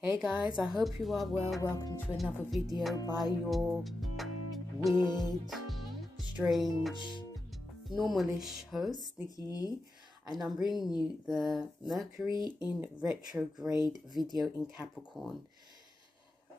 Hey guys, I hope you are well. Welcome to another video by your weird, strange, normalish host, Nikki. And I'm bringing you the Mercury in retrograde video in Capricorn,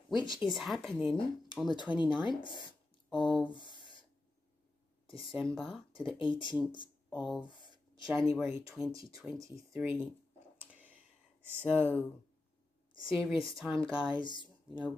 which is happening on the 29th of December to the 18th of January 2023. So, serious time, guys. You know,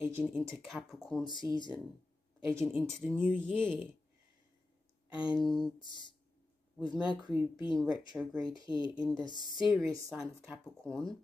aging into Capricorn season, aging into the new year. And with Mercury being retrograde here in the serious sign of Capricorn,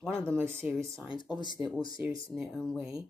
one of the most serious signs, obviously, they're all serious in their own way,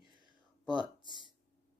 but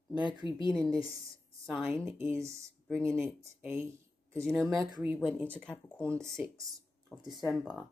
Mercury being in this sign is bringing it a because you know Mercury went into Capricorn the 6th of December.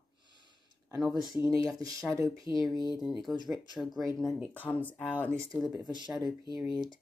And obviously, you know, you have the shadow period and it goes retrograde and then it comes out and there's still a bit of a shadow period.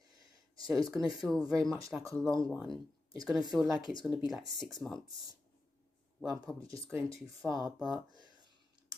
So it's going to feel very much like a long one. It's going to feel like it's going to be like six months. Well, I'm probably just going too far, but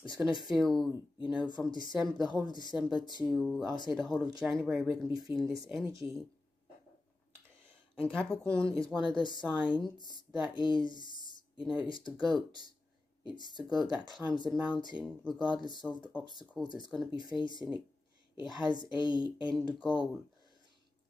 it's going to feel, you know, from December, the whole of December to, I'll say the whole of January, we're going to be feeling this energy. And Capricorn is one of the signs that is, you know, it's the goat. It's the goat that climbs the mountain, regardless of the obstacles it's going to be facing. It, it has a end goal.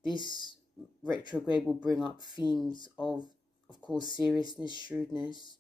This retrograde will bring up themes of, of course, seriousness, shrewdness,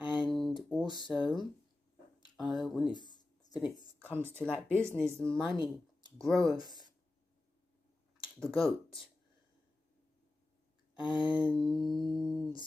and also uh, when it when it comes to like business, money, growth, the goat and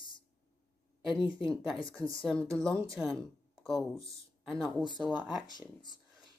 anything that is concerned with the long-term goals and also our actions.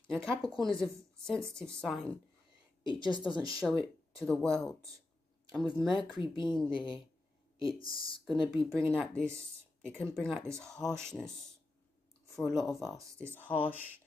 Now, Capricorn is a sensitive sign. It just doesn't show it to the world. And with Mercury being there, it's going to be bringing out this, it can bring out this harshness for a lot of us. This harsh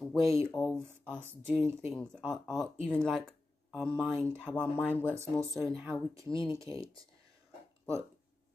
way of us doing things. Our, our, even like our mind, how our mind works, and also in how we communicate. But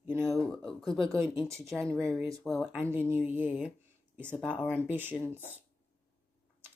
you know, because we're going into January as well and the new year, it's about our ambitions,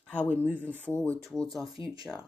how we're moving forward towards our future.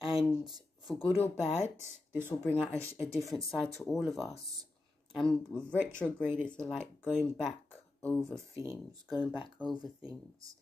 And for good or bad, this will bring out a, a different side to all of us. And retrograde is like going back over themes, going back over things,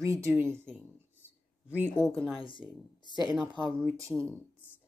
redoing things reorganizing, setting up our routines.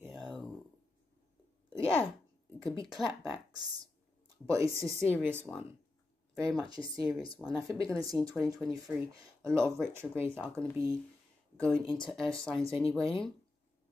You know, yeah, it could be clapbacks, but it's a serious one. Very much a serious one. I think we're going to see in 2023 a lot of retrogrades that are going to be going into earth signs anyway.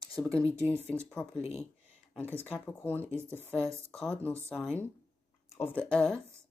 So we're going to be doing things properly. And because Capricorn is the first cardinal sign of the earth,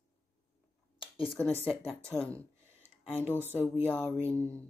it's going to set that tone. And also we are in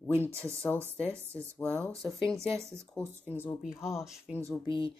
winter solstice as well. So things, yes, of course, things will be harsh. Things will be,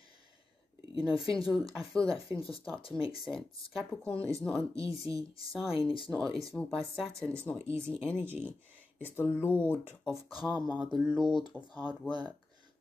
you know, things will, I feel that things will start to make sense. Capricorn is not an easy sign. It's not, it's ruled by Saturn. It's not easy energy. It's the Lord of karma, the Lord of hard work,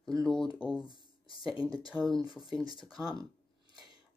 the Lord of setting the tone for things to come.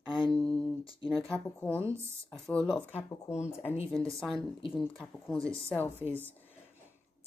And, you know, Capricorns, I feel a lot of Capricorns and even the sign, even Capricorns itself is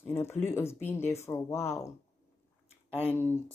you know, Pluto's been there for a while. And,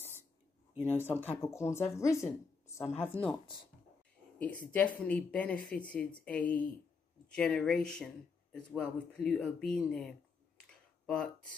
you know, some Capricorns have risen, some have not. It's definitely benefited a generation as well with Pluto being there. But,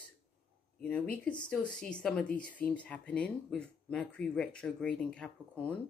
you know, we could still see some of these themes happening with Mercury retrograde in Capricorn.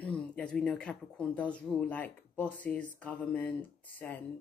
As we know, Capricorn does rule like bosses, governments, and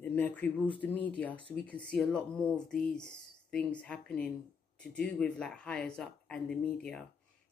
Mercury rules the media, so we can see a lot more of these things happening to do with like hires up and the media.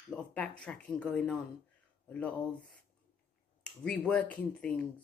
A lot of backtracking going on, a lot of reworking things.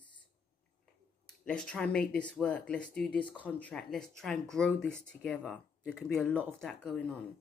Let's try and make this work. Let's do this contract. Let's try and grow this together. There can be a lot of that going on,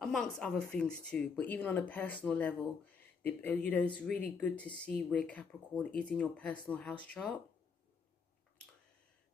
amongst other things too. But even on a personal level, uh, you know, it's really good to see where Capricorn is in your personal house chart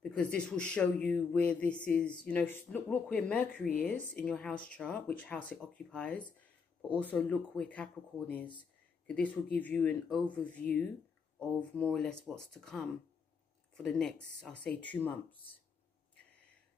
because this will show you where this is, you know, look, look where Mercury is in your house chart, which house it occupies, but also look where Capricorn is. This will give you an overview of more or less what's to come for the next, I'll say, two months.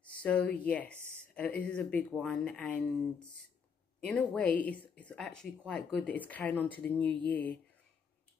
So yes, uh, it is a big one, and in a way, it's it's actually quite good that it's carrying on to the new year,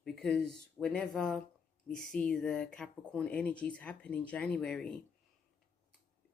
because whenever we see the Capricorn energies happen in January,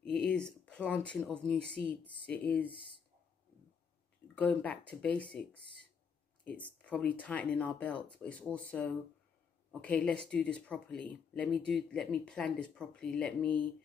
it is planting of new seeds. It is going back to basics. It's probably tightening our belts, but it's also okay, let's do this properly. Let me do let me plan this properly. Let me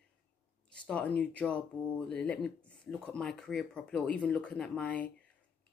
start a new job or let me look at my career properly or even looking at my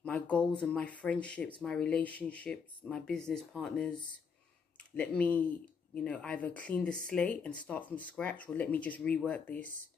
my goals and my friendships, my relationships, my business partners. Let me, you know, either clean the slate and start from scratch or let me just rework this.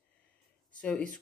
So it's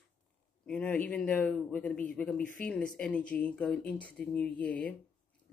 you know, even though we're gonna be we're gonna be feeling this energy going into the new year,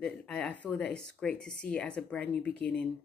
that I, I feel that it's great to see it as a brand new beginning.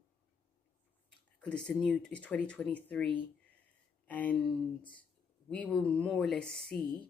Because it's a new it's 2023 and we will more or less see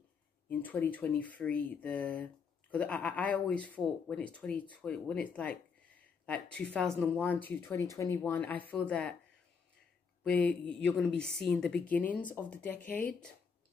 in 2023 the because I, I always thought when it's 2020 when it's like like 2001 to 2021 i feel that we you're going to be seeing the beginnings of the decade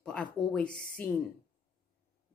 but i've always seen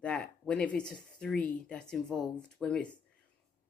that whenever it's a three that's involved when it's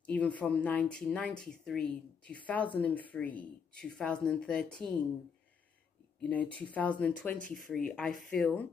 even from 1993 2003 2013 you know 2023 i feel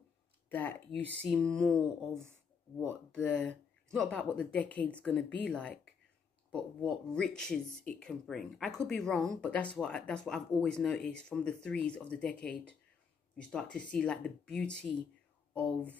that you see more of what the it's not about what the decade's going to be like but what riches it can bring. I could be wrong but that's what that's what i've always noticed from the threes of the decade. You start to see like the beauty of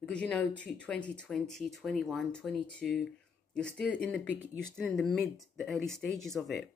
because you know 2020 21 22 you're still in the big you're still in the mid the early stages of it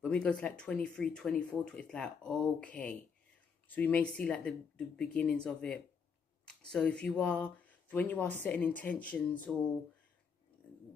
when we go to like 23 24 it's like okay so we may see like the, the beginnings of it. So if you are, so when you are setting intentions or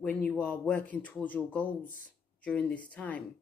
when you are working towards your goals during this time,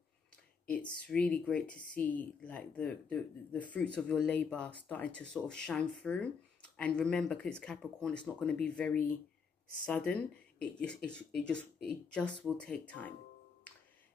it's really great to see like the, the, the fruits of your labor starting to sort of shine through. And remember, because it's Capricorn, it's not going to be very sudden. It just, it, it just, it just will take time.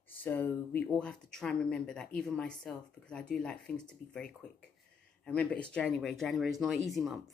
So we all have to try and remember that, even myself, because I do like things to be very quick. And remember, it's January. January is not an easy month.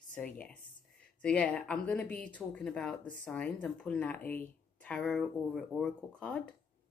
So, yes. So, yeah, I'm going to be talking about the signs. I'm pulling out a tarot or an oracle card.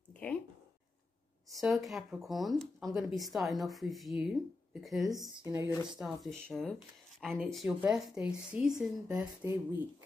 Okay. So, Capricorn, I'm going to be starting off with you because, you know, you're the star of the show. And it's your birthday season, birthday week.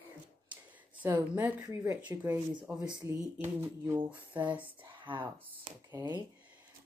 So, Mercury retrograde is obviously in your first house. Okay.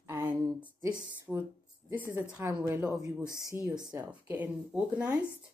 And this would this is a time where a lot of you will see yourself getting organized,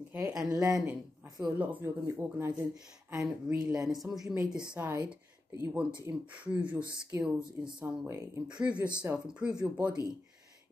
okay, and learning. I feel a lot of you are going to be organizing and relearning. Some of you may decide that you want to improve your skills in some way, improve yourself, improve your body,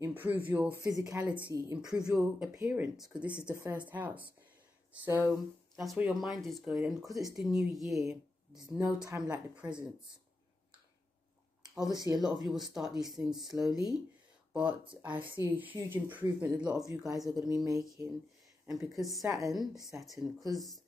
improve your physicality, improve your appearance, because this is the first house. So that's where your mind is going. And because it's the new year, there's no time like the present. Obviously, a lot of you will start these things slowly but I see a huge improvement a lot of you guys are going to be making. And because Saturn, Saturn, because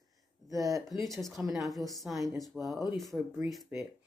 the Pluto is coming out of your sign as well, only for a brief bit,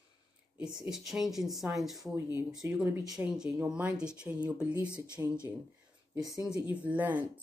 it's, it's changing signs for you. So you're going to be changing. Your mind is changing. Your beliefs are changing. There's things that you've learnt,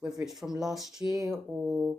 whether it's from last year or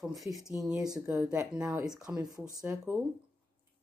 from 15 years ago, that now is coming full circle.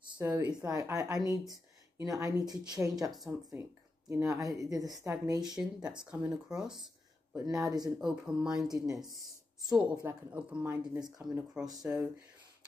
So it's like, I, I need, you know, I need to change up something. You know, I, there's a stagnation that's coming across, but now there's an open mindedness, sort of like an open mindedness coming across. So,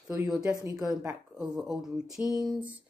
so you're definitely going back over old routines.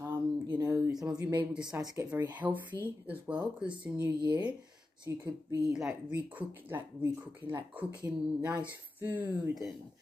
Um, you know, some of you maybe decide to get very healthy as well because it's a new year. So you could be like recook, like recooking, like cooking nice food and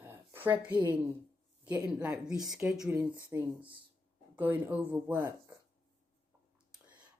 uh, prepping, getting like rescheduling things, going over work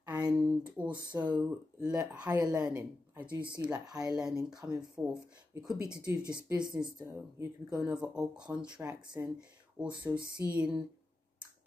and also le- higher learning. I do see like higher learning coming forth. It could be to do with just business though. You could be going over old contracts and also seeing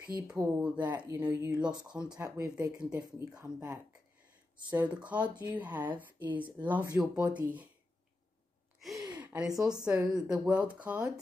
people that you know you lost contact with. They can definitely come back. So the card you have is love your body, and it's also the world card.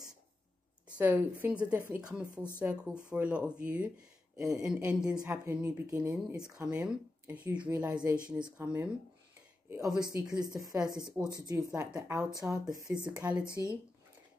So things are definitely coming full circle for a lot of you uh, an ending's happening, new beginning is coming, a huge realization is coming. obviously because it's the first it's all to do with like the outer the physicality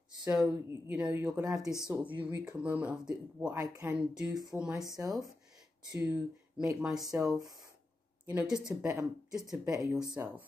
so you know you're gonna have this sort of eureka moment of the, what i can do for myself to make myself you know just to better just to better yourself.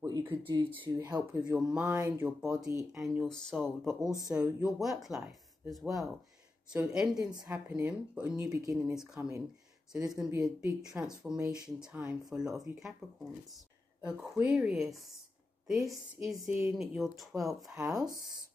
What you could do to help with your mind your body and your soul but also your work life as well. So ending's happening but a new beginning is coming. So there's going to be a big transformation time for a lot of you capricorns. Aquarius, this is in your 12th house.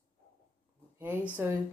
Okay, so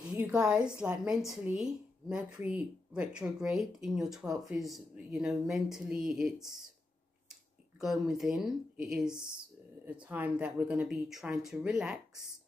you guys, like mentally, Mercury retrograde in your 12th is, you know, mentally it's going within. It is a time that we're going to be trying to relax,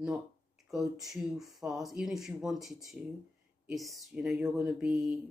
not go too fast. Even if you wanted to, it's, you know, you're going to be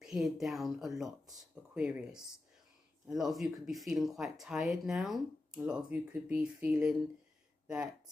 peered down a lot, Aquarius. A lot of you could be feeling quite tired now. A lot of you could be feeling that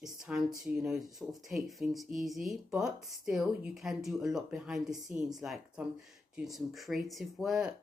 it's time to, you know, sort of take things easy. But still, you can do a lot behind the scenes, like some doing some creative work.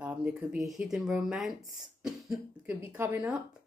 Um, there could be a hidden romance. could be coming up.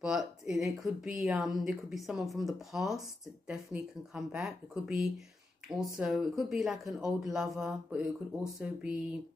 But it, it could be um there could be someone from the past that definitely can come back. It could be also it could be like an old lover, but it could also be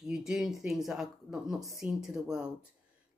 you doing things that are not, not seen to the world.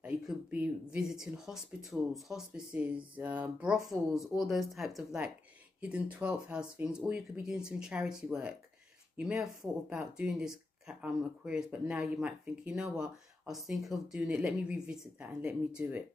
Like you could be visiting hospitals, hospices, uh, brothels, all those types of like hidden 12th house things, or you could be doing some charity work. You may have thought about doing this um, Aquarius, but now you might think, you know what, I was thinking of doing it. Let me revisit that and let me do it.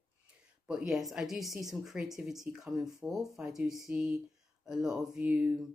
But yes, I do see some creativity coming forth. I do see a lot of you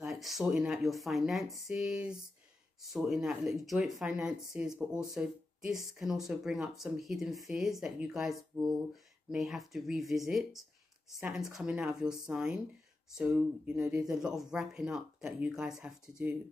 like sorting out your finances, sorting out like joint finances, but also this can also bring up some hidden fears that you guys will may have to revisit. Saturn's coming out of your sign. So, you know, there's a lot of wrapping up that you guys have to do.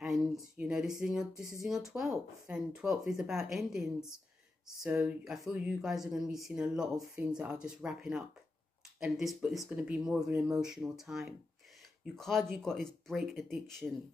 And, you know, this is in your this is in your 12th and 12th is about endings. So I feel you guys are going to be seeing a lot of things that are just wrapping up. And this but it's going to be more of an emotional time. Your card you got is break addiction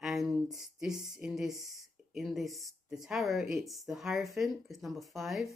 and this in this in this the tarot it's the hierophant because number five.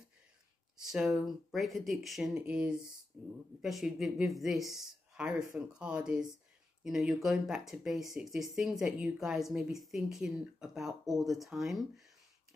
So break addiction is especially with, with this hierophant card is you know you're going back to basics. There's things that you guys may be thinking about all the time.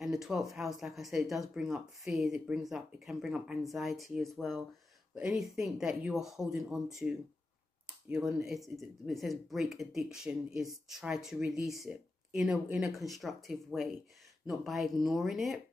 And the 12th house like i said it does bring up fears. It brings up it can bring up anxiety as well. But anything that you are holding on to you're it, it, it says break addiction is try to release it in a in a constructive way not by ignoring it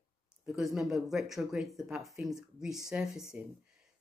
because remember retrograde is about things resurfacing.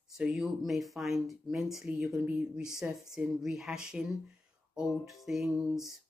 So you may find mentally you're going to be resurfacing rehashing old things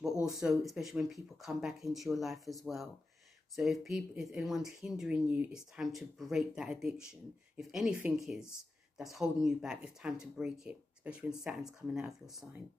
but also especially when people come back into your life as well. So if people if anyone's hindering you it's time to break that addiction. If anything is that's holding you back it's time to break it especially when Saturn's coming out of your sign.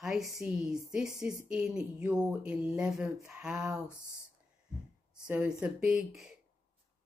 Pisces, this is in your 11th house. So it's a big,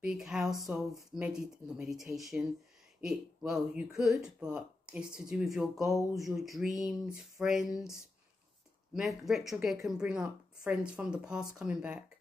big house of medit not meditation. It well, you could, but it's to do with your goals, your dreams, friends. Retrograde can bring up friends from the past coming back.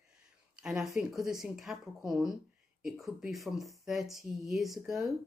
And I think because it's in Capricorn, it could be from 30 years ago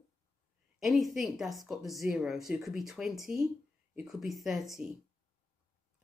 anything that's got the zero. So it could be 20, it could be 30.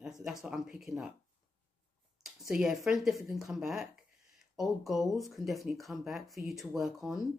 That's, that's what I'm picking up. So yeah, friends definitely can come back. Old goals can definitely come back for you to work on.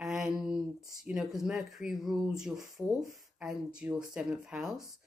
And, you know, because Mercury rules your fourth and your seventh house.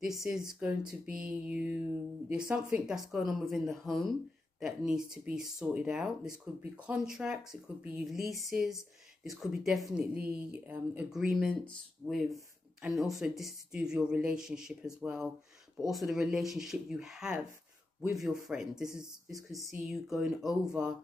This is going to be you, there's something that's going on within the home that needs to be sorted out. This could be contracts, it could be leases, this could be definitely um, agreements with, and also this to do with your relationship as well, but also the relationship you have with your friend. This is this could see you going over,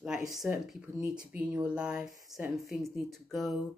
like if certain people need to be in your life, certain things need to go.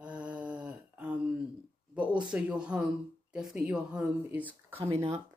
Uh, um, but also your home. Definitely, your home is coming up.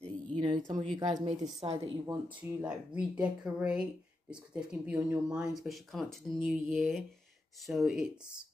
You know, some of you guys may decide that you want to like redecorate this could definitely be on your mind, especially come up to the new year. So it's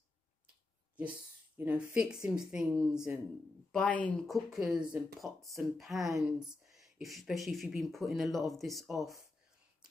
just, you know, fixing things and buying cookers and pots and pans. if especially if you've been putting a lot of this off.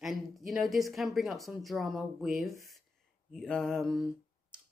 And you know, this can bring up some drama with um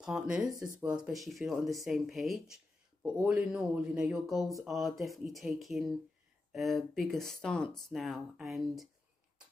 partners as well, especially if you're not on the same page. But all in all, you know, your goals are definitely taking a bigger stance now. And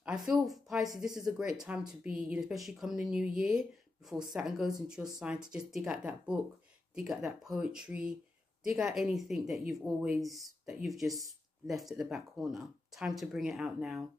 I feel, Pisces, this is a great time to be, you know, especially coming the new year, before Saturn goes into your sign, to just dig out that book, dig out that poetry, dig out anything that you've always, that you've just left at the back corner. Time to bring it out now.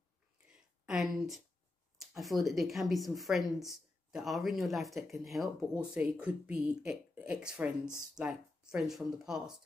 And I feel that there can be some friends that are in your life that can help, but also it could be ex friends, like friends from the past.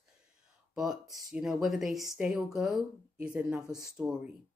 But, you know, whether they stay or go is another story.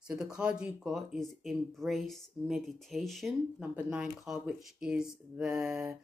So the card you got is Embrace Meditation, number nine card, which is the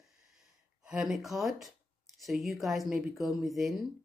Hermit card. So you guys may be going within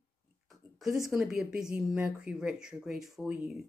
because it's going to be a busy Mercury retrograde for you.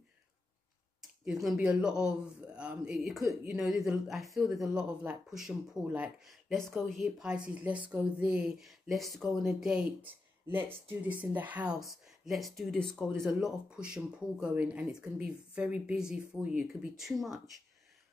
There's going to be a lot of um it, it, could you know there's a i feel there's a lot of like push and pull like let's go here pisces let's go there let's go on a date let's do this in the house let's do this go there's a lot of push and pull going and it's going to be very busy for you. It could be too much.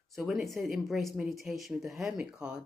So when it says embrace meditation with the hermit card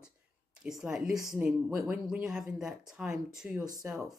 it's like listening when, when when you're having that time to yourself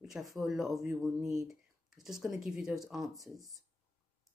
which i feel a lot of you will need it's just going to give you those answers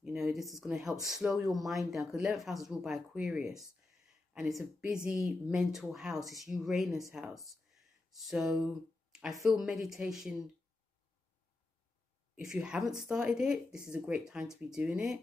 you know, this is going to help slow your mind down because 11th house is ruled by Aquarius and it's a busy mental house. It's Uranus house. So I feel meditation, if you haven't started it, this is a great time to be doing it.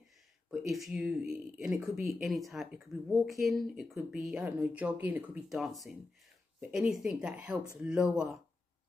But if you, and it could be any type, it could be walking, it could be, I don't know, jogging, it could be dancing. But anything that helps lower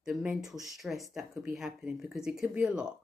the mental stress that could be happening because it could be a lot.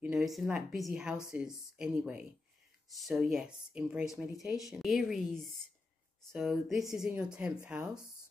You know, it's in like busy houses anyway. So yes, embrace meditation. Aries. So this is in your 10th house.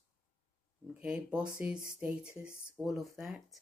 Okay, bosses, status, all of that.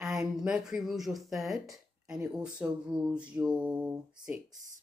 And Mercury rules your third and it also rules your six.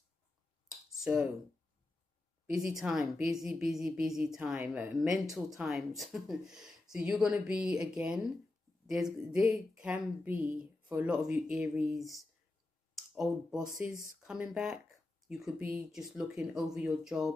So busy time, busy, busy, busy time, uh, mental times. so you're going to be again, there's there can be for a lot of you Aries, old bosses coming back. You could be just looking over your job.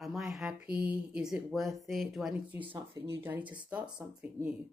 Am I happy? Is it worth it? Do I need to do something new? Do I need to start something new?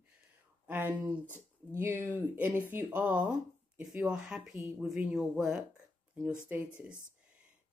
And you, and if you are, if you are happy within your work and your status,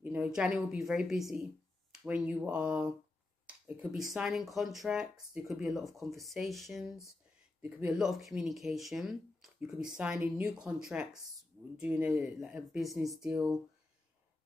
you know, January will be very busy when you are, it could be signing contracts, there could be a lot of conversations, there could be a lot of communication. You could be signing new contracts, doing a, like a business deal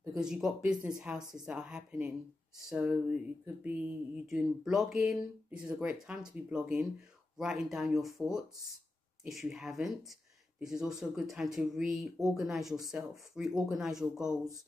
because you got business houses that are happening. So it could be you doing blogging. This is a great time to be blogging, writing down your thoughts if you haven't. This is also a good time to reorganize yourself, reorganize your goals,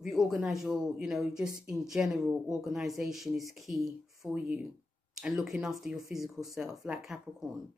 reorganize your, you know, just in general, organization is key for you and looking after your physical self, like Capricorn.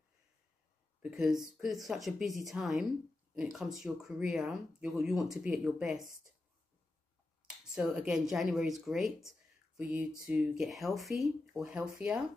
Because because it's such a busy time when it comes to your career, you you want to be at your best. So again, January is great for you to get healthy or healthier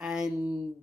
and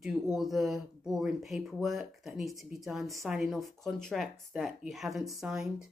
do all the boring paperwork that needs to be done, signing off contracts that you haven't signed,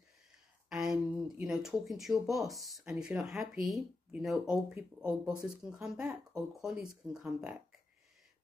and you know, talking to your boss. And if you're not happy, you know, old people, old bosses can come back, old colleagues can come back.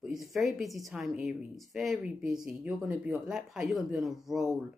But it's very busy time, Aries. Very busy. You're gonna be on like you're gonna be on a roll.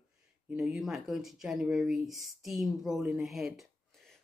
You know, you might go into January steam rolling ahead.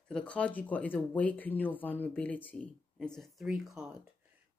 So the card you got is Awaken Your Vulnerability. And it's a three card,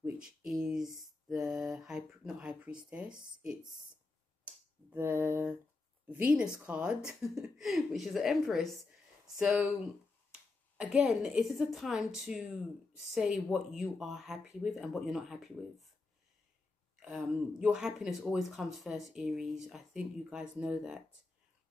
which is the high not high priestess. It's the Venus card, which is the Empress. So again, it is a time to say what you are happy with and what you're not happy with. Um, your happiness always comes first, Aries. I think you guys know that.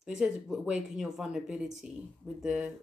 It says awaken your vulnerability with the,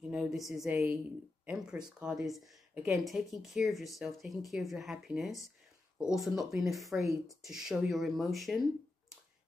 you know, this is a Empress card is again taking care of yourself, taking care of your happiness, but also not being afraid to show your emotion.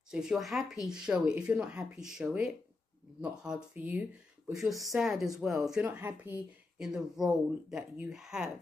So if you're happy, show it. If you're not happy, show it. Not hard for you but if you're sad as well, if you're not happy in the role that you have,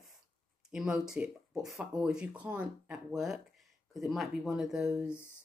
emote it. But or if you can't at work, because it might be one of those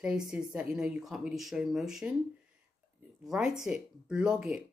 places that you know you can't really show emotion, write it, blog it.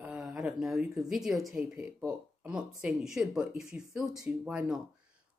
Uh, I don't know, you could videotape it, but I'm not saying you should, but if you feel to, why not?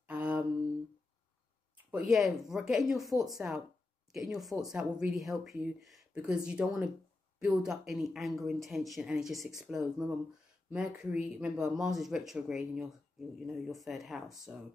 Um, but yeah, getting your thoughts out, getting your thoughts out will really help you because you don't want to build up any anger and tension and it just explodes. Remember, Mercury, remember Mars is retrograde in your, you know, your third house. So,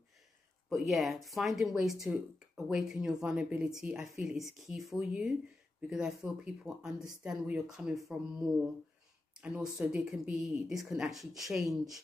but yeah, finding ways to awaken your vulnerability, I feel is key for you because I feel people understand where you're coming from more. And also they can be, this can actually change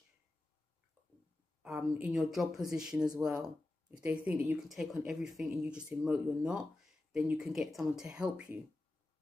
um, in your job position as well. If they think that you can take on everything and you just emote you're not, then you can get someone to help you,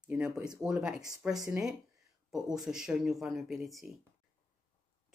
you know, but it's all about expressing it, but also showing your vulnerability.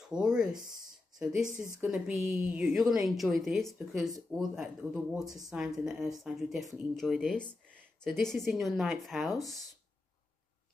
Taurus. So this is going to be, you, are going to enjoy this because all, that, all the water signs and the earth signs, you'll definitely enjoy this. So this is in your ninth house.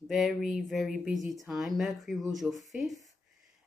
Very, very busy time. Mercury rules your fifth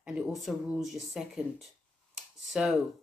and it also rules your second. So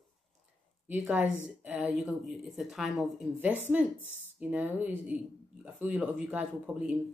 you guys, uh, you go. It's a time of investments. You know, I feel a lot of you guys will probably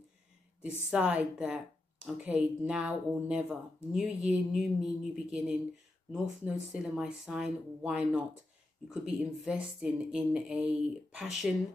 decide that okay, now or never. New year, new me, new beginning. North Node still in my sign. Why not? You could be investing in a passion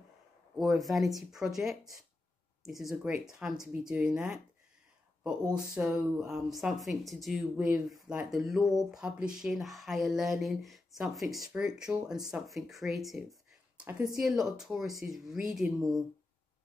or a vanity project. This is a great time to be doing that but also um, something to do with like the law, publishing, higher learning, something spiritual and something creative. I can see a lot of Tauruses reading more,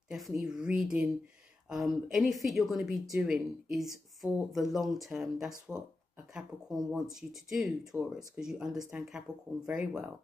definitely reading. Um, anything you're going to be doing is for the long term. That's what a Capricorn wants you to do, Taurus, because you understand Capricorn very well.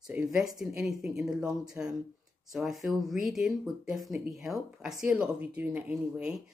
So invest in anything in the long term. So I feel reading would definitely help. I see a lot of you doing that anyway.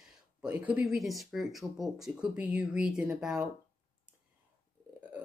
But it could be reading spiritual books. It could be you reading about,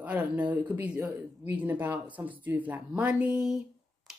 uh, I don't know, it could be uh, reading about something to do with like money.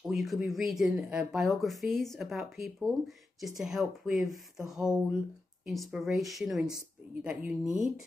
Or you could be reading uh, biographies about people just to help with the whole inspiration or ins that you need.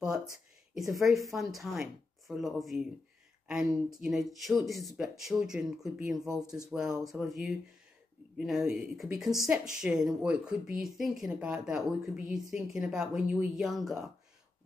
But it's a very fun time for a lot of you. And, you know, this is about children could be involved as well. Some of you you know, it could be conception, or it could be you thinking about that, or it could be you thinking about when you were younger,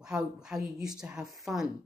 how how you used to have fun,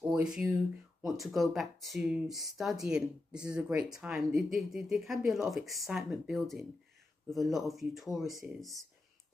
or if you want to go back to studying, this is a great time. There, can be a lot of excitement building with a lot of you Tauruses.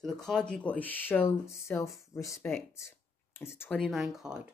So the card you got is show self-respect. It's a 29 card.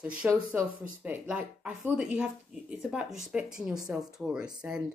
So show self-respect. Like, I feel that you have, it's about respecting yourself, Taurus, and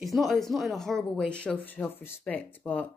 it's not it's not in a horrible way show self respect, but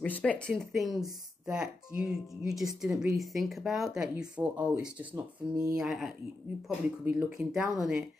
respecting things that you you just didn't really think about that you thought oh it's just not for me. I, I you probably could be looking down on it.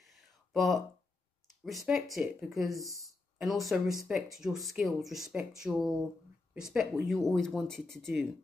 But respect it because and also respect your skills respect your respect what you always wanted to do.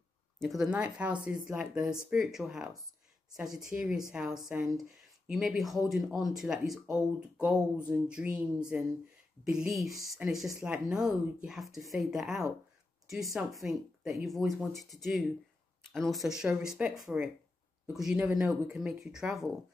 Because the ninth house is like the spiritual house sagittarius house and you may be holding on to like these old goals and dreams and beliefs and it's just like no you have to fade that out. Do something that you've always wanted to do and also show respect for it because you never know what can make you travel.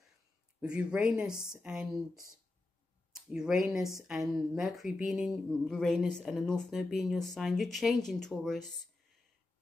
With uranus and uranus and mercury being in uranus and the north node being your sign you're changing taurus.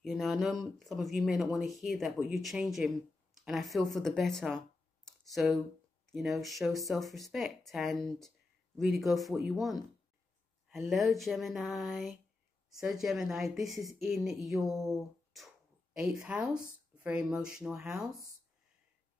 You know i know some of you may not want to hear that but you're changing and i feel for the better. So you know show self-respect and really go for what you want. Hello, Gemini. So, Gemini, this is in your eighth house, very emotional house.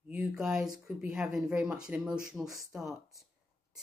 You guys could be having very much an emotional start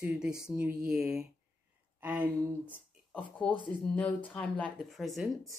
to this new year. And of course, there's no time like the present.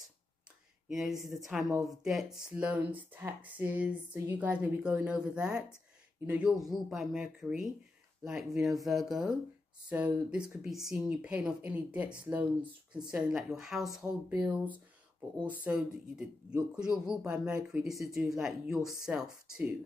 You know, this is the time of debts, loans, taxes. So you guys may be going over that. You know, you're ruled by Mercury, like, you know, Virgo. So this could be seeing you paying off any debts, loans concerning like your household bills, but also because you're, you're ruled by Mercury, this is do like yourself too.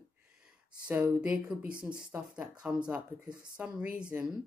So there could be some stuff that comes up because for some reason,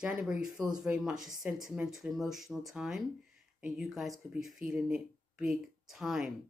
January feels very much a sentimental, emotional time, and you guys could be feeling it big time.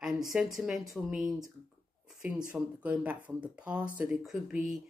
And sentimental means things from going back from the past. So there could be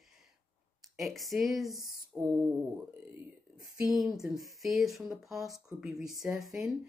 exes or uh, themes and fears from the past could be resurfing.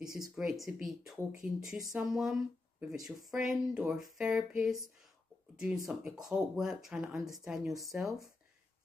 This is great to be talking to someone, whether it's your friend or a therapist, doing some occult work, trying to understand yourself.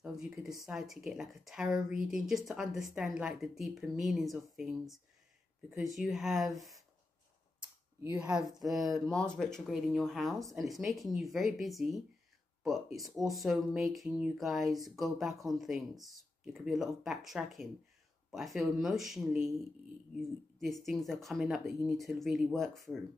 Some of you could decide to get like a tarot reading just to understand like the deeper meanings of things because you have you have the Mars retrograde in your house and it's making you very busy, but it's also making you guys go back on things. There could be a lot of backtracking. But I feel emotionally you these things are coming up that you need to really work through.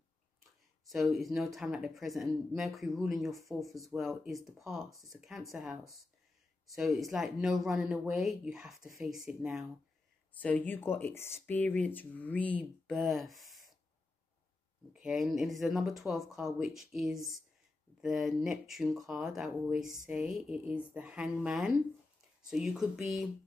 So it's no time like the present. And Mercury ruling your fourth as well is the past. It's a cancer house. So it's like no running away. You have to face it now. So you got experience rebirth Okay, and it is a number 12 card, which is the Neptune card. I always say it is the hangman. So you could be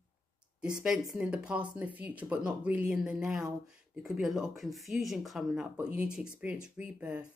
dispensing in the past and the future, but not really in the now. There could be a lot of confusion coming up, but you need to experience rebirth.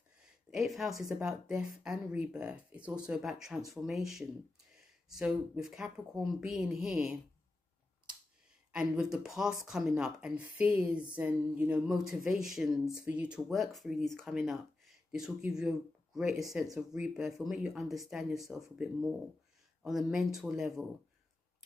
The eighth house is about death and rebirth. It's also about transformation. So with Capricorn being here, and with the past coming up and fears and you know motivations for you to work through these coming up this will give you a greater sense of rebirth it will make you understand yourself a bit more on a mental level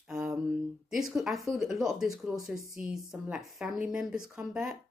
um this could i feel that a lot of this could also see some like family members come back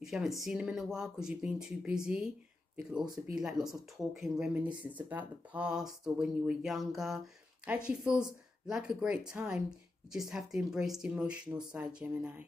if you haven't seen them in a while because you've been too busy it could also be like lots of talking reminiscence about the past or when you were younger it actually feels like a great time you just have to embrace the emotional side, Gemini.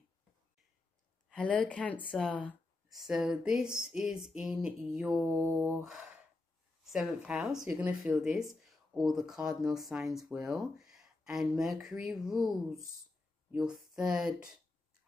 Hello, Cancer. So this is in your seventh house. You're going to feel this. All the cardinal signs will. And Mercury rules your third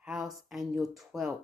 house and your 12th.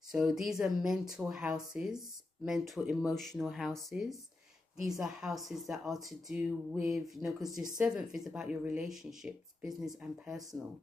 So these are mental houses, mental emotional houses. These are houses that are to do with, you know, because the seventh is about your relationships business and personal,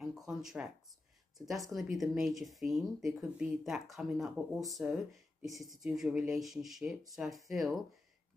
and contracts. So that's going to be the major theme. There could be that coming up, but also this is to do with your relationship. So I feel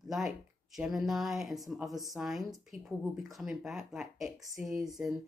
like Gemini and some other signs, people will be coming back, like exes and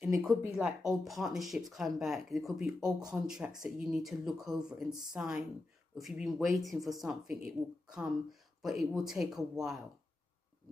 and it could be like old partnerships come back. It could be old contracts that you need to look over and sign. If you've been waiting for something, it will come, but it will take a while.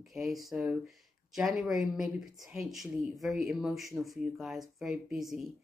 Okay, so January may be potentially very emotional for you guys, very busy.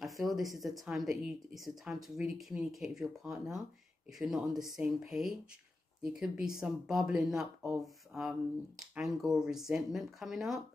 I feel this is a time that you, it's a time to really communicate with your partner if you're not on the same page. There could be some bubbling up of um, anger or resentment coming up.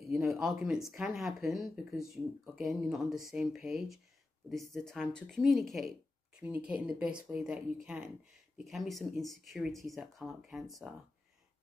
You know, arguments can happen because you, again, you're not on the same page. But this is the time to communicate. Communicate in the best way that you can. There can be some insecurities that come up, Cancer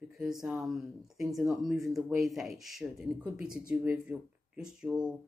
because um, things are not moving the way that it should. And it could be to do with your, just your,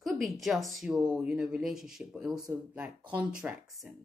could be just your, you know, relationship, but also like contracts and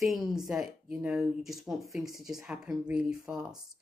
things that, you know, you just want things to just happen really fast.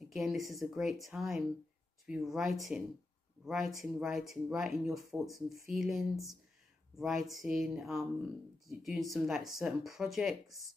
Again, this is a great time to be writing, writing, writing, writing your thoughts and feelings, writing, um, doing some like certain projects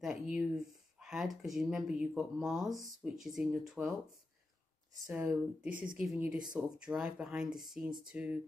that you've had because you remember you got Mars, which is in your 12th. So this is giving you this sort of drive behind the scenes to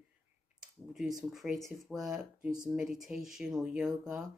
do some creative work, do some meditation or yoga,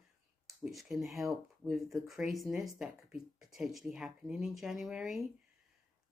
which can help with the craziness that could be potentially happening in January.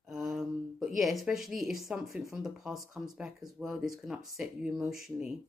Um, but yeah, especially if something from the past comes back as well, this can upset you emotionally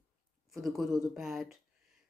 for the good or the bad.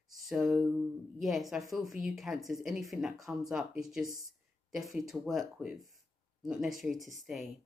So yes, I feel for you cancers, anything that comes up is just definitely to work with, not necessarily to stay.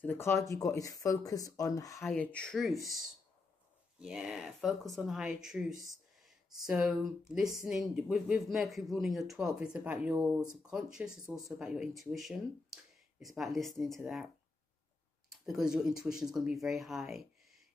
So the card you got is focus on higher truths. Yeah, focus on higher truths. So listening with, with Mercury ruling your 12th, it's about your subconscious. It's also about your intuition. It's about listening to that because your intuition is going to be very high.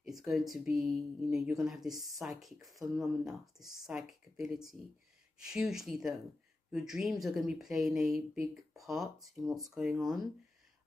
It's going to be, you know, you're going to have this psychic phenomena, this psychic ability. Hugely though, your dreams are going to be playing a big part in what's going on.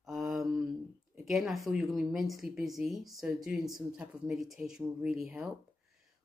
Um, again, I feel you're going to be mentally busy, so doing some type of meditation will really help.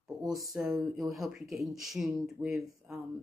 But also, it will help you get in tuned with um,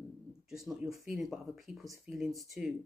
just not your feelings, but other people's feelings too.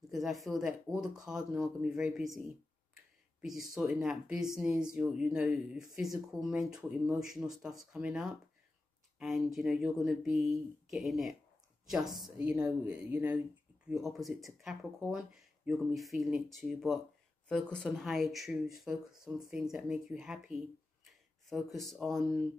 Because I feel that all the cardinal are going to be very busy, busy sorting out business, your you know, physical, mental, emotional stuff's coming up. And you know you're going to be getting it just you know you know you're opposite to capricorn you're going to be feeling it too. But focus on higher truths focus on things that make you happy. Focus on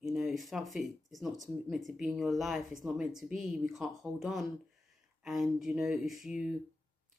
you know if something is not meant to be in your life it's not meant to be we can't hold on. And you know if you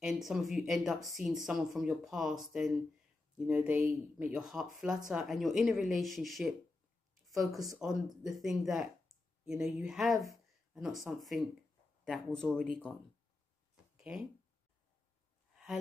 and some of you end up seeing someone from your past then you know they make your heart flutter and you're in a relationship focus on the thing that you know you have and not something that was already gone. Okay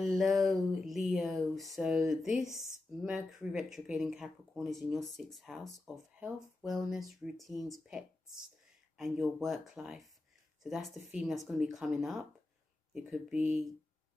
hello leo so this mercury retrograde in capricorn is in your sixth house of health wellness routines pets and your work life so that's the theme that's going to be coming up it could be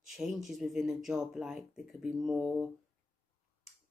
changes within a job like there could be more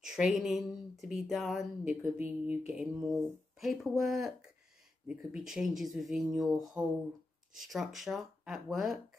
training to be done. There could be you getting more paperwork. There could be changes within your whole structure at work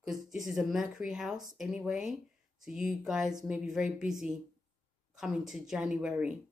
because this is a Mercury house anyway. So you guys may be very busy coming to January,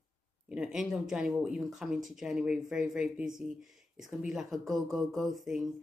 you know, end of January or even coming to January, very, very busy. It's going to be like a go, go, go thing.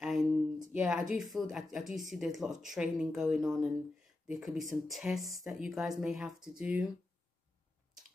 And yeah, I do feel, I, I do see there's a lot of training going on and there could be some tests that you guys may have to do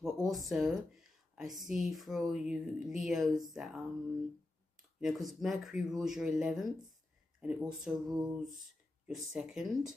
but also I see for all you Leos that um you know because Mercury rules your 11th and it also rules your second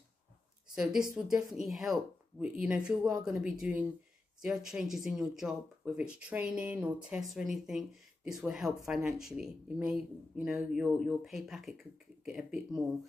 so this will definitely help you know if you are going to be doing there are changes in your job whether it's training or tests or anything this will help financially you may you know your your pay packet could get a bit more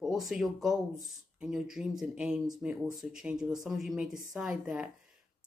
but also your goals and your dreams and aims may also change or some of you may decide that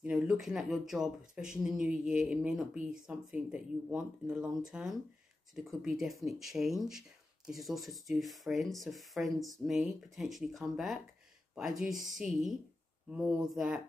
you know, looking at your job, especially in the new year, it may not be something that you want in the long term. So there could be definite change. This is also to do with friends. So friends may potentially come back. But I do see more that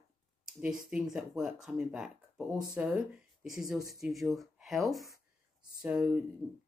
there's things at work coming back. But also, this is also to do with your health. So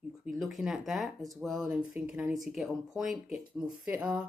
you could be looking at that as well and thinking, I need to get on point, get more fitter.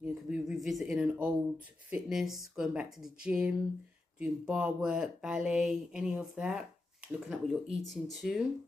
You could be revisiting an old fitness, going back to the gym, doing bar work, ballet, any of that. Looking at what you're eating too.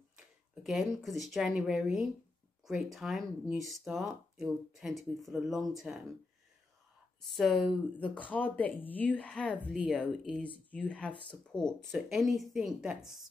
Again, because it's January, great time, new start. It'll tend to be for the long term. So the card that you have, Leo, is you have support. So anything that's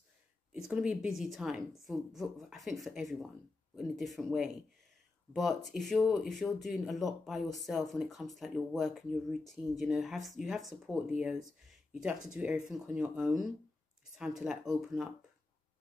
it's going to be a busy time for, for I think for everyone in a different way. But if you're if you're doing a lot by yourself when it comes to like your work and your routines, you know, have you have support, Leos. You don't have to do everything on your own. It's time to like open up,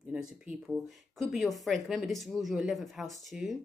you know, to people. Could be your friend. Remember, this rules your 11th house too.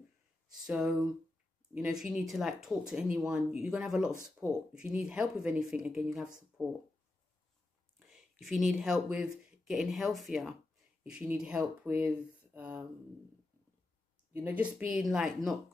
So, you know, if you need to like talk to anyone, you're going to have a lot of support. If you need help with anything, again, you have support. If you need help with getting healthier, if you need help with, um, you know, just being like not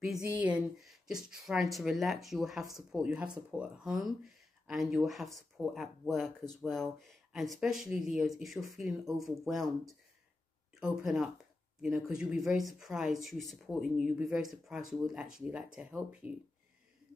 busy and just trying to relax, you will have support. You have support at home and you'll have support at work as well. And especially Leos, if you're feeling overwhelmed, open up, you know, because you'll be very surprised who's supporting you. You'll be very surprised who would actually like to help you.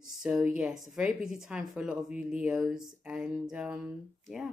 So, yes, a very busy time for a lot of you Leos. And um, yeah.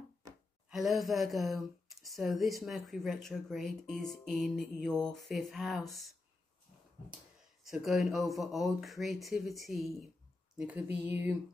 Hello, Virgo. So, this Mercury retrograde is in your fifth house. So, going over old creativity. It could be you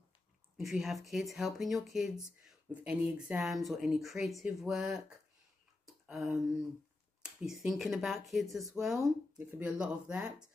if you have kids, helping your kids with any exams or any creative work. Um, be thinking about kids as well. There could be a lot of that.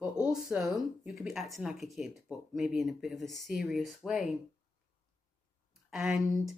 But also, you could be acting like a kid, but maybe in a bit of a serious way. And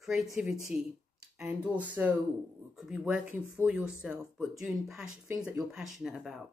creativity. And also, could be working for yourself, but doing passion things that you're passionate about.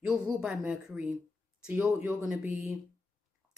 You're ruled by Mercury. So you're, you're going to be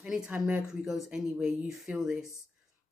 anytime Mercury goes anywhere, you feel this.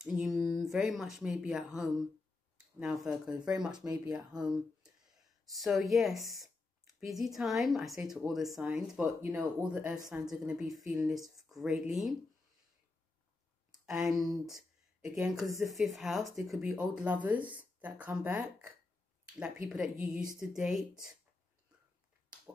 And you very much may be at home now, Virgo, very much may be at home. So, yes, busy time, I say to all the signs, but you know, all the earth signs are going to be feeling this greatly. And again, because it's the fifth house, there could be old lovers that come back, like people that you used to date,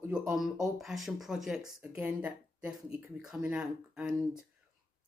your um old passion projects again that definitely could be coming out and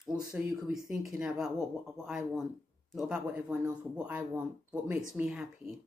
also you could be thinking about what, what what I want not about what everyone else but what I want what makes me happy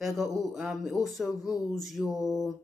Virgo um, it also rules your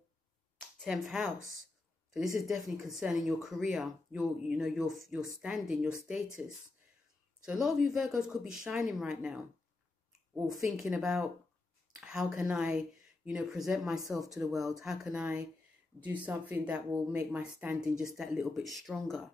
10th house. So this is definitely concerning your career, your you know your your standing, your status. So a lot of you Virgos could be shining right now or thinking about how can I, you know, present myself to the world? How can I do something that will make my standing just that little bit stronger?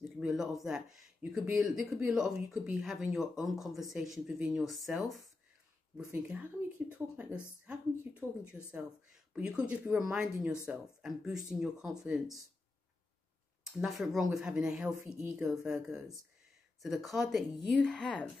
There can be a lot of that. You could be there could be a lot of you could be having your own conversations within yourself. We're thinking, how can you keep talking like this? How can you keep talking to yourself? But you could just be reminding yourself and boosting your confidence. Nothing wrong with having a healthy ego, Virgos. So the card that you have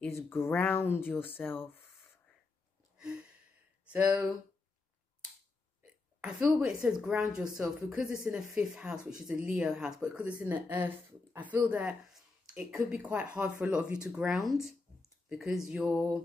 is ground yourself. So I feel when it says ground yourself, because it's in a fifth house, which is a Leo house, but because it's in the earth, I feel that it could be quite hard for a lot of you to ground because your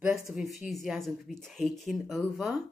burst of enthusiasm could be taking over.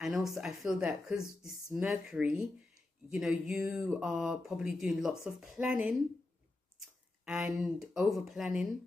And also I feel that because this Mercury, you know, you are probably doing lots of planning and over planning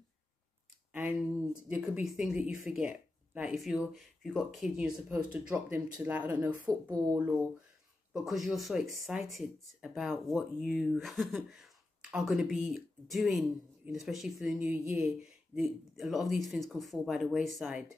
and there could be things that you forget like if you're if you've got kids you're supposed to drop them to like i don't know football or because you're so excited about what you are going to be doing especially for the new year the, a lot of these things can fall by the wayside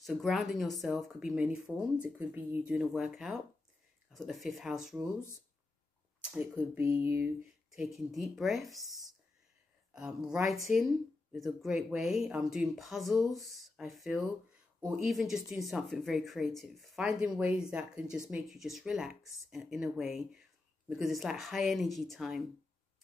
so grounding yourself could be many forms it could be you doing a workout that's what the fifth house rules it could be you taking deep breaths um, writing is a great way. I'm um, doing puzzles, I feel, or even just doing something very creative. Finding ways that can just make you just relax in a way because it's like high energy time.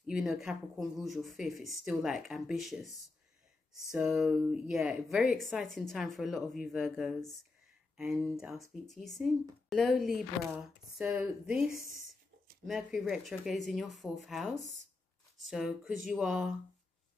Even though Capricorn rules your fifth, it's still like ambitious. So, yeah, very exciting time for a lot of you Virgos. And I'll speak to you soon. Hello, Libra. So, this Mercury retrograde is in your fourth house. So, because you are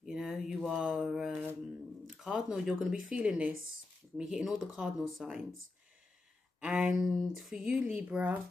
you know, you are um, cardinal, you're going to be feeling this. Me hitting all the cardinal signs. And for you, Libra,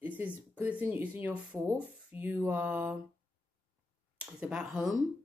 this is because it's in, it's in your fourth, you are, it's about home.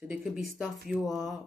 So there could be stuff you are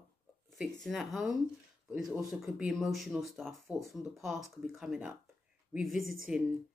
fixing at home, but this also could be emotional stuff. Thoughts from the past could be coming up, revisiting.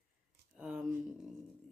Um,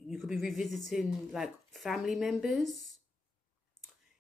you could be revisiting like family members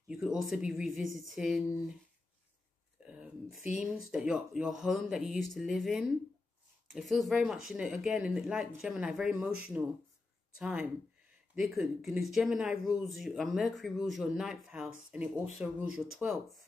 you could also be revisiting um, themes that your your home that you used to live in. It feels very much in it again, in like Gemini, very emotional time. They could because Gemini rules you, uh, Mercury rules your ninth house, and it also rules your twelfth.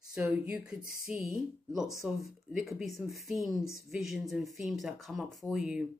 So you could see lots of there could be some themes, visions, and themes that come up for you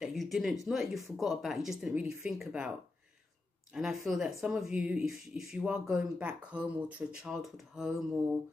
that you didn't not that you forgot about, you just didn't really think about. And I feel that some of you, if if you are going back home or to a childhood home or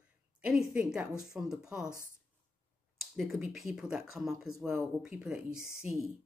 anything that was from the past, there could be people that come up as well or people that you see.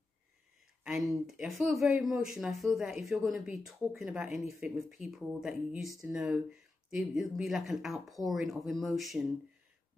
And I feel very emotional. I feel that if you're going to be talking about anything with people that you used to know, it'll be like an outpouring of emotion.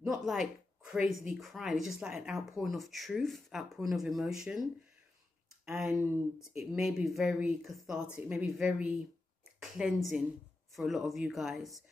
Not like crazily crying, it's just like an outpouring of truth, outpouring of emotion and it may be very cathartic, maybe very cleansing for a lot of you guys.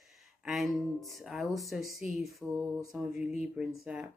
And I also see for some of you Librans that,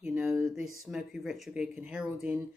you know, this Mercury retrograde can herald in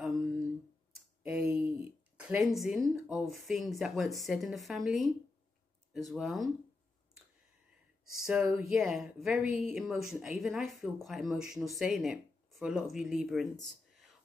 um, a cleansing of things that weren't said in the family as well. So, yeah, very emotional. Even I feel quite emotional saying it for a lot of you Librans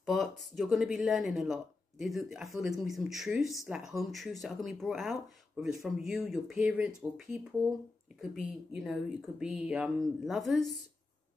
but you're going to be learning a lot. I feel there's going to be some truths, like home truths that are going to be brought out, whether it's from you, your parents, or people. It could be, you know, it could be um, lovers,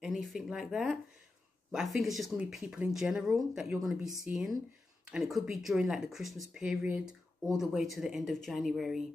anything like that. But I think it's just going to be people in general that you're going to be seeing. And it could be during like the Christmas period all the way to the end of January.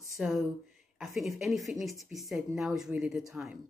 So I think if anything needs to be said, now is really the time.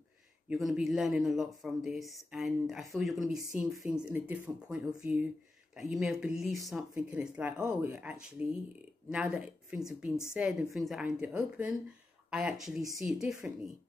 You're going to be learning a lot from this. And I feel you're going to be seeing things in a different point of view. Like you may have believed something and it's like, oh, actually, now that things have been said and things are in the open, I actually see it differently.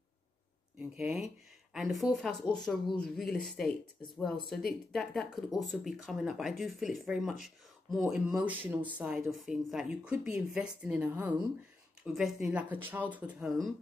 Okay. And the fourth house also rules real estate as well. So that, that could also be coming up. But I do feel it's very much more emotional side of things. Like you could be investing in a home, investing in like a childhood home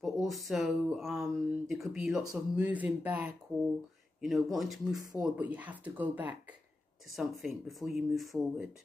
but also um, there could be lots of moving back or you know wanting to move forward, but you have to go back to something before you move forward.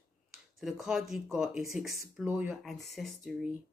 So the card you got is explore your ancestry.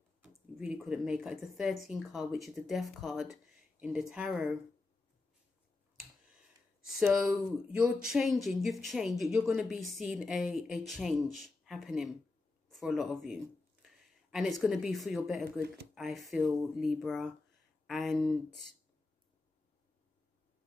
You really couldn't make it. It's a 13 card, which is the death card in the tarot. So you're changing, you've changed. You're going to be seeing a, a change happening for a lot of you. And it's going to be for your better good, I feel, Libra. And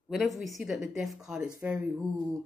whenever we see that the death card, it's very, ooh,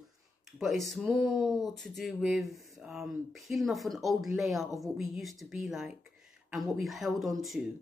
but it's more to do with um, peeling off an old layer of what we used to be like and what we held on to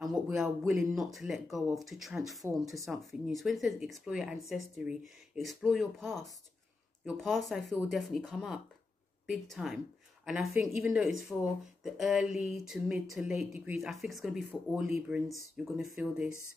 and what we are willing not to let go of to transform to something new. So when it says explore your ancestry, explore your past. Your past, I feel, will definitely come up big time. And I think even though it's for the early to mid to late degrees, I think it's going to be for all Librans. You're going to feel this.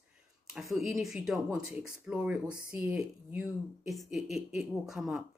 I feel even if you don't want to explore it or see it, you it, it, it will come up.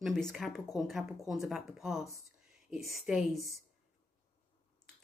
Remember, it's Capricorn. Capricorn's about the past. It stays.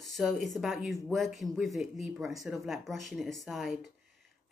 So it's about you working with it, Libra, instead of like brushing it aside.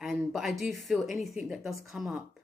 And but I do feel anything that does come up,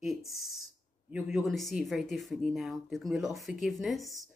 it's you're you're gonna see it very differently now. There's gonna be a lot of forgiveness.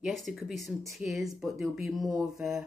Yes, there could be some tears, but there'll be more of a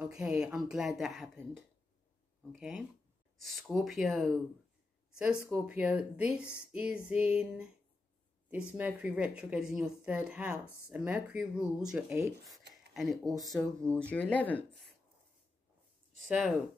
okay, I'm glad that happened. Okay. Scorpio. So Scorpio, this is in this Mercury retrograde is in your third house. And Mercury rules your eighth and it also rules your 11th. So,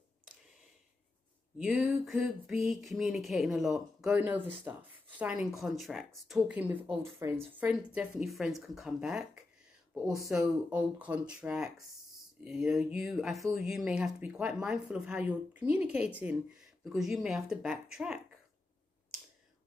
you could be communicating a lot, going over stuff, signing contracts, talking with old friends. Friends, definitely friends can come back, but also old contracts. You know, you, I feel you may have to be quite mindful of how you're communicating because you may have to backtrack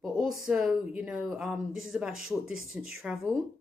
but also, you know, um, this is about short distance travel.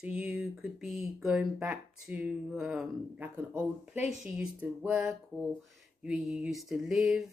So you could be going back to um, like an old place you used to work or you, you used to live.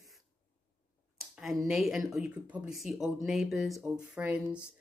And, na- and you could probably see old neighbors, old friends.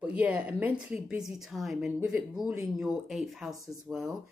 But yeah, a mentally busy time. And with it ruling your eighth house as well,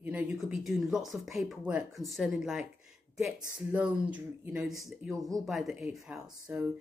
you know, you could be doing lots of paperwork concerning like debts, loans, you know, this is, you're ruled by the eighth house. So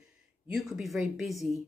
you could be very busy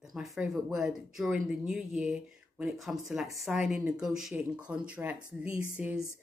that's my favorite word during the new year when it comes to like signing negotiating contracts leases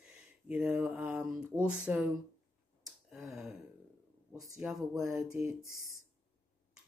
you know um also uh what's the other word? It's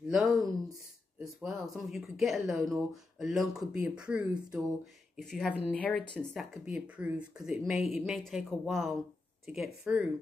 loans as well. Some of you could get a loan or a loan could be approved or if you have an inheritance that could be approved because it may it may take a while to get through.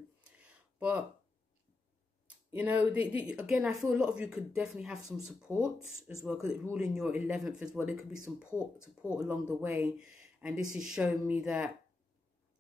But you know, again, I feel a lot of you could definitely have some support as well because it ruled in your 11th as well. There could be some support, support along the way. And this is showing me that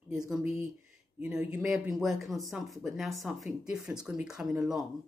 there's going to be, you know, you may have been working on something, but now something different is going to be coming along.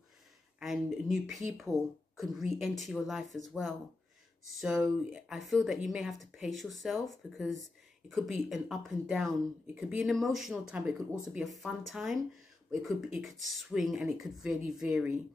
And new people can re-enter your life as well. So I feel that you may have to pace yourself because it could be an up and down. It could be an emotional time, but it could also be a fun time it could it could swing and it could really vary.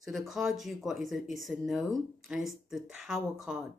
So the card you got is a it's a no and it's the tower card.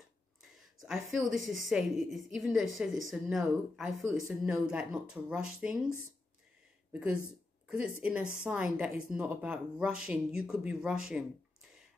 So I feel this is saying it's, even though it says it's a no, I feel it's a no like not to rush things because because it's in a sign that is not about rushing. You could be rushing,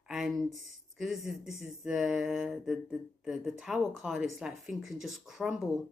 and because this is this is the the the the, the tower card. It's like things can just crumble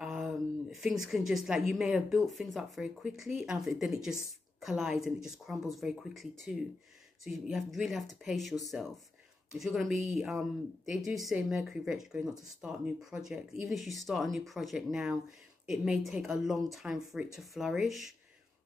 um, things can just like you may have built things up very quickly and then it just collides and it just crumbles very quickly too. So you, you have really have to pace yourself. If you're going to be, um, they do say Mercury retrograde not to start new projects. Even if you start a new project now, it may take a long time for it to flourish.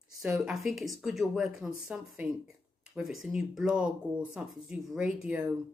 So I think it's good you're working on something, whether it's a new blog or something to do radio,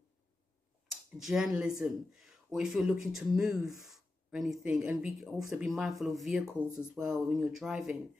journalism, or if you're looking to move anything and be also be mindful of vehicles as well when you're driving.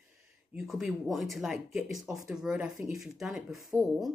You could be wanting to like get this off the road. I think if you've done it before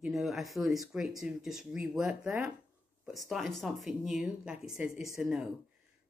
you know i feel it's great to just rework that but starting something new like it says it's a no.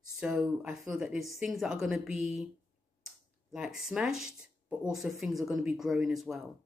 So i feel that there's things that are going to be like smashed but also things are going to be growing as well.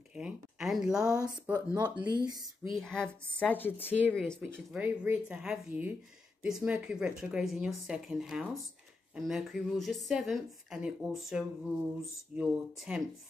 Okay? And last but not least we have sagittarius which is very rare to have you this Mercury retrograde is in your second house. And Mercury rules your seventh and it also rules your 10th.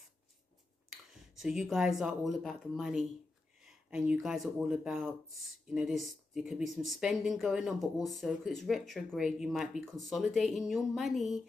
So you guys are all about the money and you guys are all about, you know, this there could be some spending going on, but also because it's retrograde, you might be consolidating your money,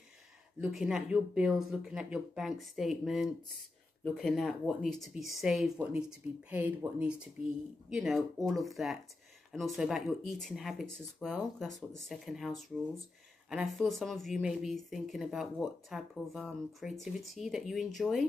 looking at your bills, looking at your bank statements, looking at what needs to be saved, what needs to be paid, what needs to be, you know, all of that. And also about your eating habits as well. That's what the second house rules. And I feel some of you may be thinking about what type of um, creativity that you enjoy.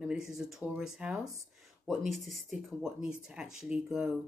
Remember, this is a Taurus house. What needs to stick and what needs to actually go.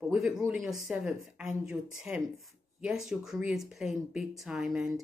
But with it ruling your seventh and your tenth, yes, your career is playing big time. And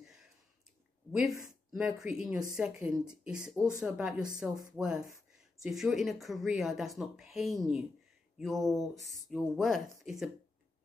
with Mercury in your second, it's also about your self worth. So if you're in a career that's not paying you, your your worth is a,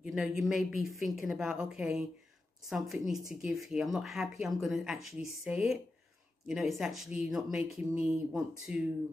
you know, you may be thinking about okay, something needs to give here. I'm not happy. I'm gonna actually say it. You know, it's actually not making me want to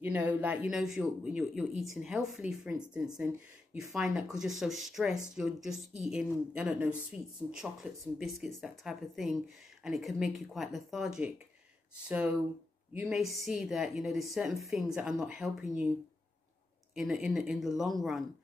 you know like you know if you're you're, you're eating healthily for instance and you find that because you're so stressed you're just eating i don't know sweets and chocolates and biscuits that type of thing and it can make you quite lethargic so you may see that you know there's certain things that are not helping you in the, in the, in the long run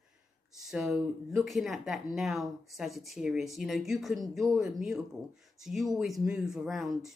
so looking at that now sagittarius you know you can you're immutable so you always move around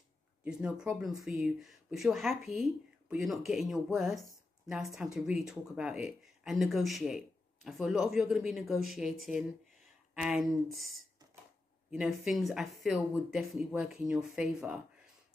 there's no problem for you but if you're happy but you're not getting your worth, now it's time to really talk about it and negotiate. I feel a lot of you are going to be negotiating and, you know, things I feel would definitely work in your favor.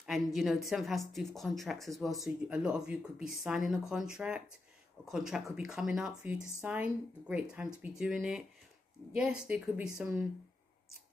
And, you know, seventh has to do with contracts as well. So a lot of you could be signing a contract. A contract could be coming up for you to sign. Great time to be doing it. Yes, there could be some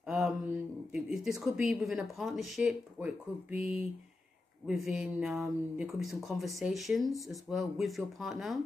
um this could be within a partnership or it could be within um there could be some conversations as well with your partner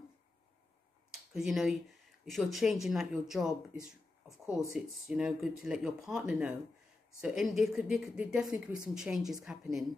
because you know if you're changing like your job is of course it's you know good to let your partner know so and there could there, could, there definitely could be some changes happening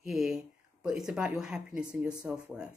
here but it's about your happiness and your self-worth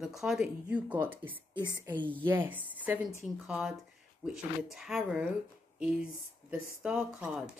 the card that you got is is a yes 17 card which in the tarot is the star card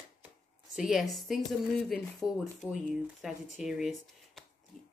so yes things are moving forward for you sagittarius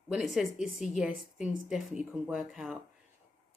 when it says it's a yes, things definitely can work out.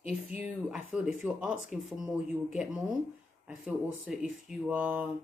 If you, I feel if you're asking for more, you will get more. I feel also if you are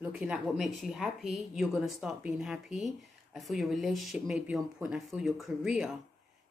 looking at what makes you happy, you're going to start being happy. I feel your relationship may be on point. I feel your career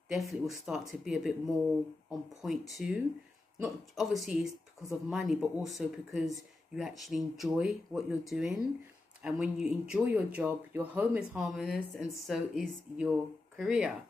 definitely will start to be a bit more on point too. Not obviously it's because of money, but also because you actually enjoy what you're doing. And when you enjoy your job, your home is harmonious and so is your career.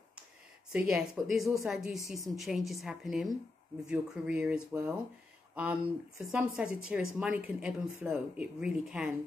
So yes, but there's also I do see some changes happening with your career as well. Um, for some Sagittarius, money can ebb and flow. It really can.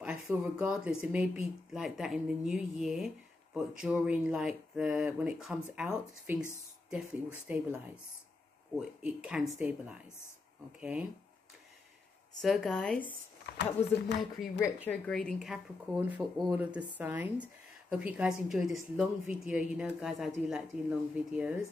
But I feel regardless, it may be like that in the new year, but during like the when it comes out, things definitely will stabilize, or it can stabilize. Okay. So guys, that was the Mercury retrograde in Capricorn for all of the signs. Hope you guys enjoyed this long video. You know, guys, I do like doing long videos.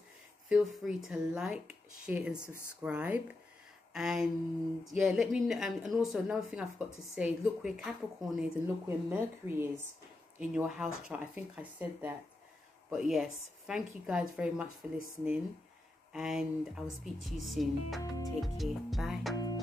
Feel free to like, share, and subscribe. And yeah, let me know. Um, and also, another thing I forgot to say look where Capricorn is and look where Mercury is in your house chart. I think I said that. But yes, thank you guys very much for listening. And I will speak to you soon. Take care. Bye.